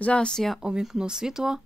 Зараз я увімкну світло.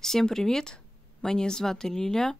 Всім привіт! Мене звати Ліля.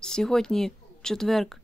Сьогодні четверг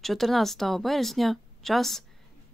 14 березня, час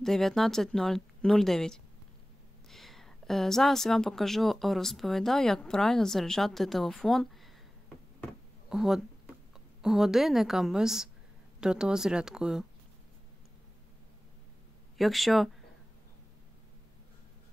19.09. Е, Зараз я вам покажу розповідаю, як правильно заряджати телефон год... годинником без дротовою зарядкою. Якщо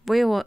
ви його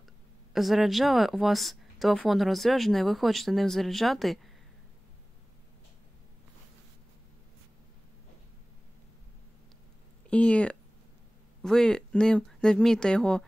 заряджали, у вас телефон розряджений, ви хочете ним заряджати. І ви ним не вмієте його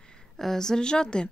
е, заряджати,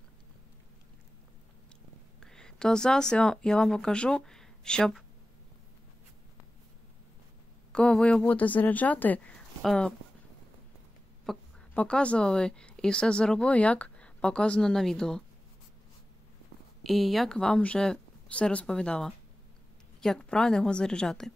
то зараз я, я вам покажу, щоб коли ви його будете заряджати, е, показували і все зробили, як показано на відео. І як вам вже все розповідала, як правильно його заряджати.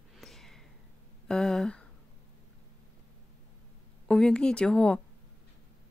Е, Увімкніть його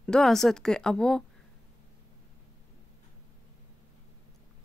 до розетки або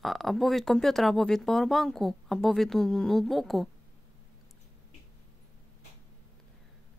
або від комп'ютера, або від пауербанку, або від ноутбуку.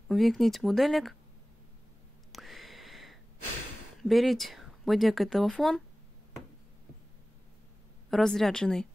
Увімкніть будильник. Беріть будь-який телефон розряджений.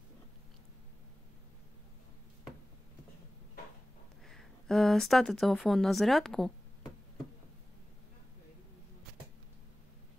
Е, Стати телефон на зарядку.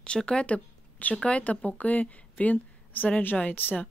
Чекайте, чекайте, поки він заряджається.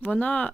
Вона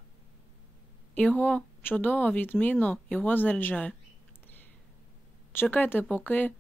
його чудово, відмінно його заряджає. Чекайте, поки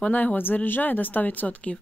вона його заряджає до 100%.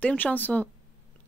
Тим часом,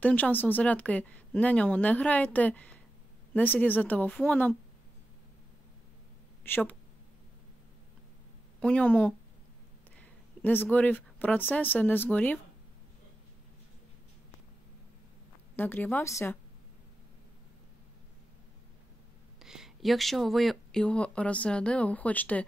тим часом зарядки на ньому не грайте, не сидіть за телефоном, щоб у ньому не згорів процесор, не згорів, нагрівався. Якщо ви його розрядили, ви хочете,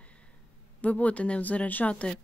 ви будете ним заряджати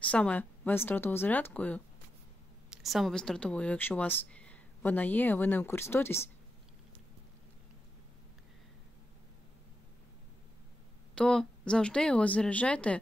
саме бездротовою зарядкою, саме бездротовою, якщо у вас вона є, ви ним користуєтесь, то завжди його заряджайте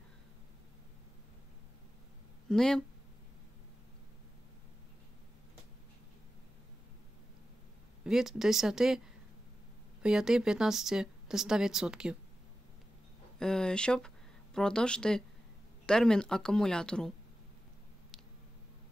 ним. Від 10 5-15 до 100%, е, щоб продовжити термін акумулятору.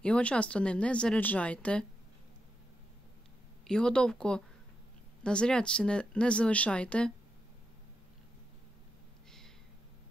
Його часто ним не заряджайте, його довго на зарядці не, не залишайте.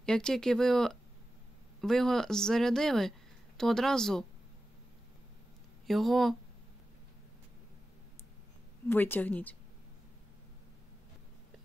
Як тільки ви ви його зарядили, то одразу його витягніть.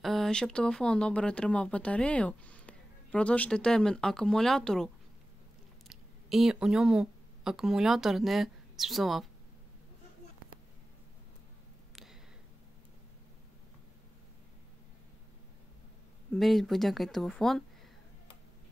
Е, щоб телефон добре тримав батарею, продовжити термін акумулятору, і у ньому акумулятор не спсував. Беріть будь-який телефон,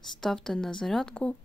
ставте на зарядку.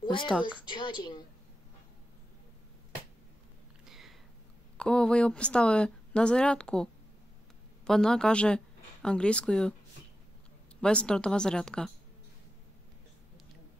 Ось так. Коли ви його поставили на зарядку, вона каже англійською бездротова зарядка.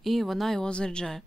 І вона його заряджає.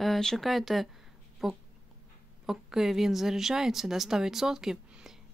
Е, чекайте, поки він заряджається до 100%.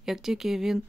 Як тільки він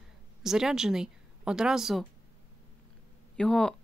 заряджений, одразу його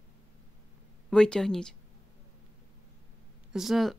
витягніть з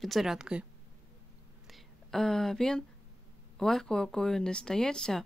підзарядки. Він легко рукою не стається.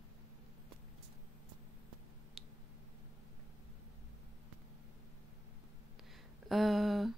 Е,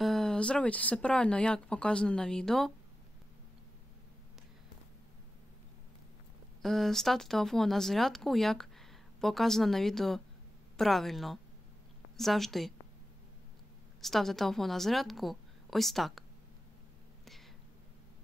е, Зробіть все правильно, як показано на відео. Е, Ставте телефон на зарядку, як показано на відео правильно. Завжди. Ставте телефон на зарядку ось так.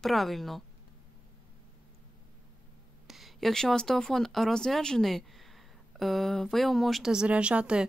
правильно. Якщо у вас телефон розряджений, е, ви його можете заряджати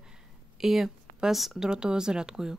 і бездротовою зарядкою.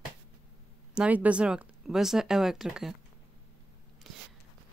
Навіть без, елек- без електрики.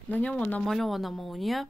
На ньому намальована молнія.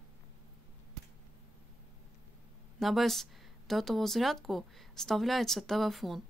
На бездротову зарядку вставляється телефон.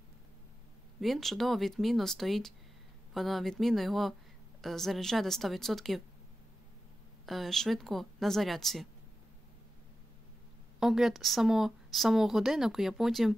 Він чудово відмінно стоїть, вона відмінно його е, заряджає до 100% е, швидко на зарядці. Огляд самого, самого годиннику я потім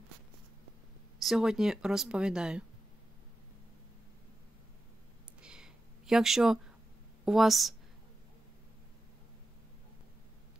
сьогодні розповідаю. Якщо у вас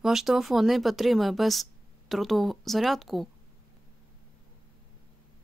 ваш телефон не підтримує бездротову зарядку,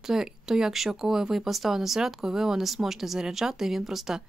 то, то якщо коли ви поставили на зарядку, ви його не зможете заряджати, він просто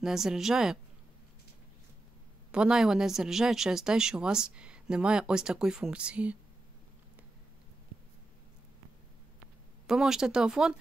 не заряджає. Вона його не заряджає через те, що у вас немає ось такої функції. Ви можете телефон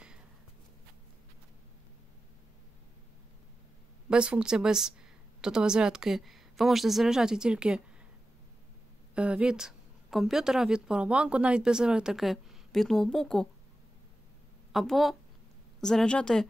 без функції, без тотової зарядки. Ви можете заряджати тільки е, від комп'ютера, від поwerbanку, навіть без електрики, від ноутбуку, або заряджати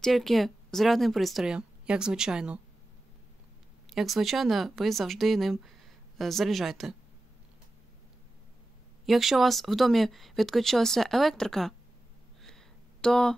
тільки зарядним пристроєм, як звичайно. Як звичайно, ви завжди ним е, заряджаєте. Якщо у вас в домі відключилася електрика, то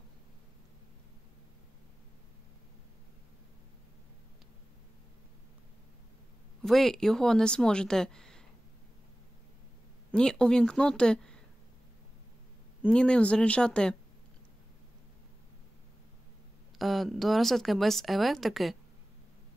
ви його не зможете ні увімкнути, ні ним заряджати е, до розетки без електрики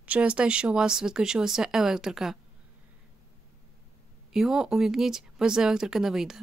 через те, що у вас відключилася електрика. Його увімкніть без електрики не вийде.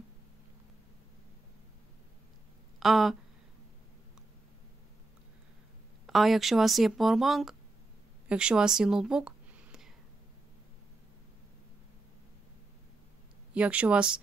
А а якщо у вас є powerbank, якщо у вас є ноутбук, якщо у вас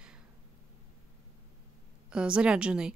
е, заряджений,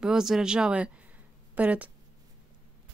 ви його заряджали перед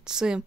цим,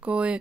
коли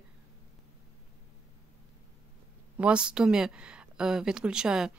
вас в домі е, відключає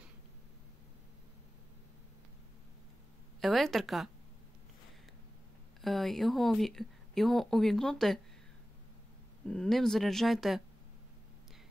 електрика, е, його, його увімкнути, ним заряджайте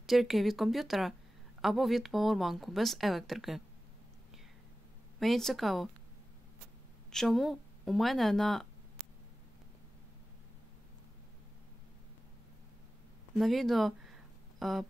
тільки від комп'ютера або від поwerbanку без електрики. Мені цікаво, чому у мене на на відео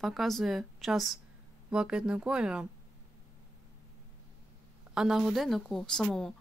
показує час блакитним кольором, а на годиннику самому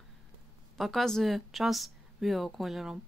показує час білим кольором.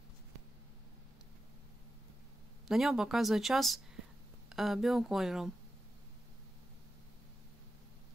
На ньому показує час е, білим кольором.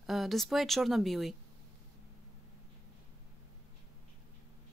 Е, дисплей чорно-білий.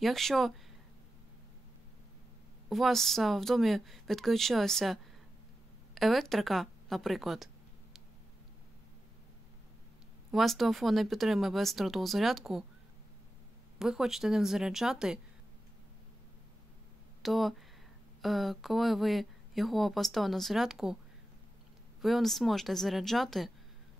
Якщо у вас е, в домі відключилася електрика, наприклад, у вас телефон не підтримує бездротову зарядку, ви хочете ним заряджати, то е, коли ви його поставите на зарядку, ви його не зможете заряджати,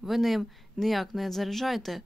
ви ним ніяк не заряджаєте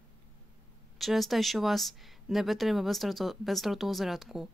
через те, що у вас не підтримує бездротову зарядку.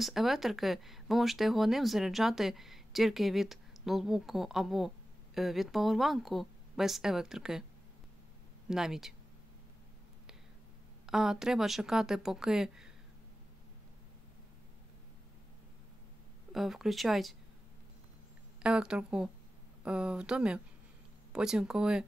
Без електрики ви можете його ним заряджати тільки від ноутбуку або е, від павербанку без електрики. Навіть. А треба чекати, поки е, включають електрику е, в домі. Потім, коли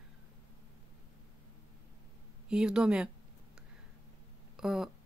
її в домі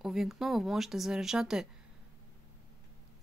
увімкнули, можете заряджати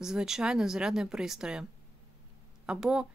звичайний зарядний пристрій. Або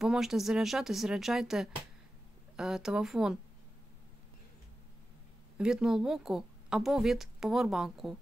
ви можете заряджати, заряджайте е, телефон від ноутбуку або від повербанку.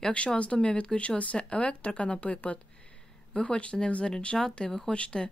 Якщо у вас в домі відключилася електрика, наприклад, ви хочете ним заряджати, ви хочете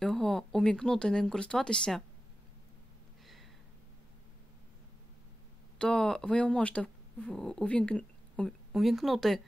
його умікнути, ним користуватися, то ви його можете увімкнути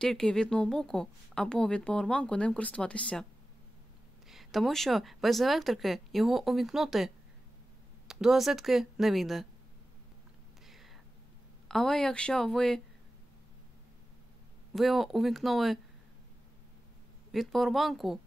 тільки від ноутбуку або від павербанку ним користуватися. Тому що без електрики його увімкнути до розетки не вийде. Але якщо ви ви його увімкнули від павербанку,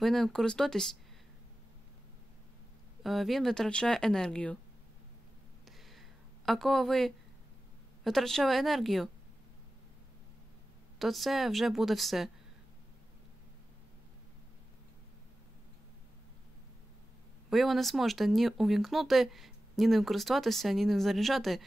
ви ним користуєтесь, е, він витрачає енергію. А коли ви витрачали енергію, то це вже буде все. Ви його не зможете ні увімкнути, ні ним користуватися, ні ним заряджати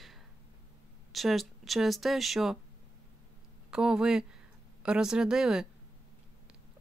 через, через те, що коли ви розрядили,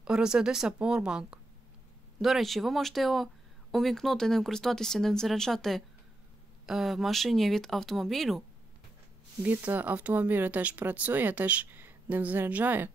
розрядився Powerbank. До речі, ви можете його увімкнути, ним користуватися, ним заряджати е, в машині від автомобілю. Від е, автомобіля теж працює, теж ним заряджає.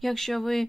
Якщо ви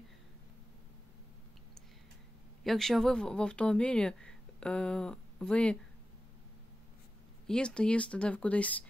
Якщо ви в автомобілі, е, ви їздите, їздите кудись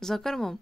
за кермом,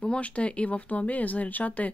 ви можете і в автомобілі заряджати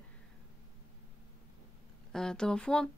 е, телефон,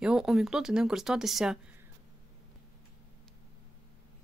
його умікнути, ним користуватися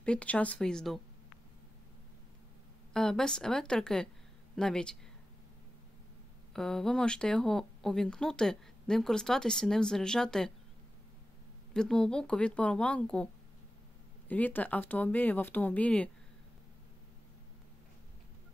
під час виїзду. Е, без електрики навіть е, ви можете його увімкнути, ним користуватися, ним заряджати від ноутбуку, від павербанку, від автомобіля в автомобілі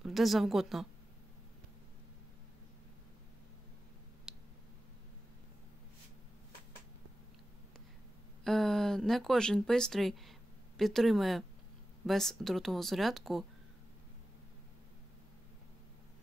де завгодно. Е, Не кожен пристрій підтримує бездротову зарядку.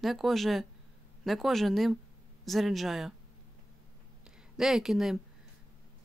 Не кожен, не кожен ним заряджає. Деякі ним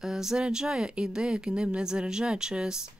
е, заряджає і деякі ним не заряджає через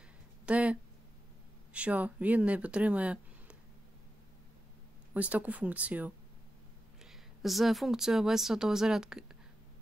те, що він не підтримує ось таку функцію. З функцією безсотової зарядки,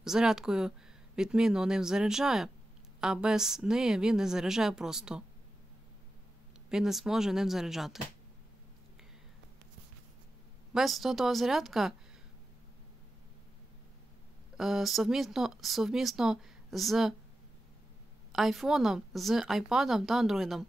зарядкою відмінно ним заряджає, а без неї він не заряджає просто. Він не зможе ним заряджати. Безсотова зарядка е, совмісно, совмісно з айфоном, з айпадом та андроїдом.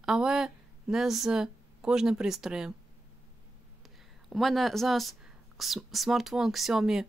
Але не з кожним пристроєм. У мене зараз смартфон Xiaomi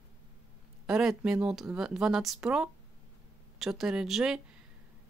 Redmi Note 12 Pro 4G.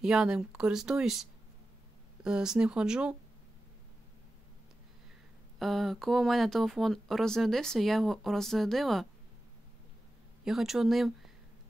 Я ним користуюсь, е, з ним ходжу. Е, коли у мене телефон розрядився, я його розрядила. Я хочу ним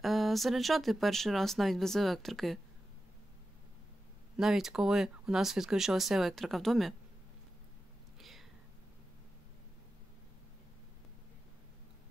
е, заряджати перший раз навіть без електрики. Навіть коли у нас відключилася електрика в домі.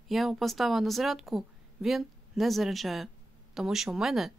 Я його поставила на зарядку, він не заряджає, тому що в мене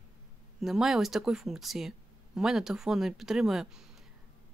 немає ось такої функції. У мене телефон не підтримує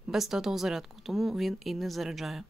безстатову зарядку, тому він і не заряджає.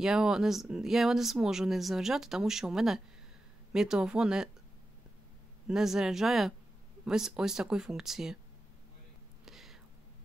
Я його не я його не зможу не заряджати, тому що у мене мій телефон не не заряджає без ось такої функції.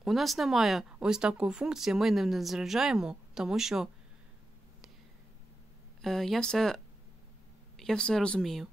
У нас немає ось такої функції, ми ним не заряджаємо, тому що Е, я все я все розумію.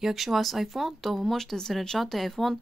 Якщо у вас iPhone, то ви можете заряджати iPhone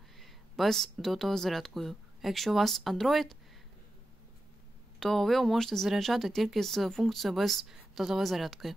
без дотовою зарядкою. Якщо у вас Android, то ви його можете заряджати тільки з функцією без дотової зарядки.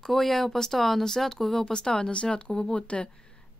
Коли я його поставила на зарядку, ви його поставили на зарядку, ви будете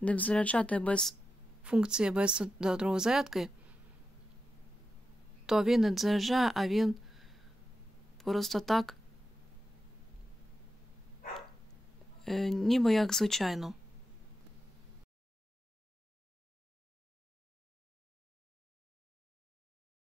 не заряджати без функції без дотової зарядки то він не заряджає, а він просто так, е, ніби як звичайно.